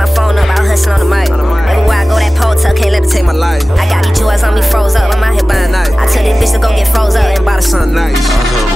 my phone up, out hustling on the mic. Everywhere I go, that pole tuck, can't let it take my life. I got these jewels on me froze up, I'm out here buying nice. I took this bitch to go get froze up and bought her something nice.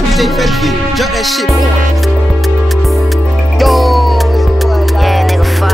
DJ Fetti, jump that shit. Yo, Yeah, nigga, fuck.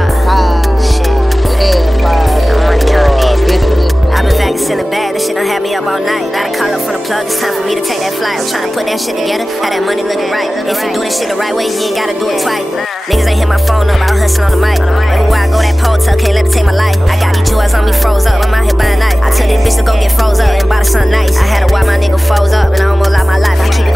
Shit. damn, I'm money counting these. bitch. I've been vacuum sealing the bag, that shit done had me up all night. Gotta call up from the plug, it's time for me to take that flight. I'm trying to put that shit together, have that money looking right. If you do this shit the right way, you ain't gotta do it twice. Niggas ain't hit my phone up, out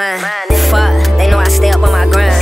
mind. Fuck, they know I stay up on my grind.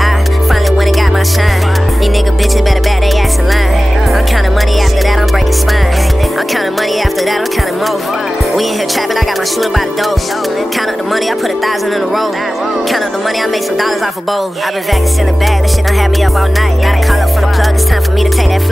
I finally went and got my shine. These nigga bitches better back they ass in line. I'm counting money after that, I'm breaking spines. I'm counting money after that, I'm counting more. We in here trapping, I got my shooter by the door. Count up the money, I put a thousand in a row. Count up the money, I made some dollars off a bowl. i been vacuum sealing the bag, this shit done had me up all night. Gotta call up from the plug, it's time for me to take that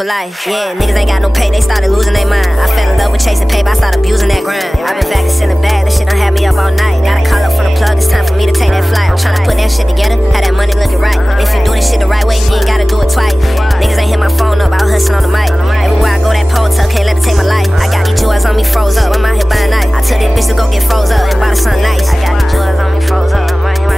for life. Yeah, niggas ain't got no pay, they started losing their mind. I fell in love with chasing paper, I started abusing that grind. I've been vacuum sealing the bag, this shit done had me up all night. Gotta call up from the plug, it's time for me to take that flight. I'm trying to put that shit together, have that money looking right. If you do this shit the right way, you ain't gotta do it twice. Niggas ain't hit my phone up, out hustling on the mic. Everywhere I go, that pole tuck, can't let it take my life. I got these jewels on me froze up, I'm out here buying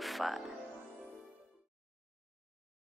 bees,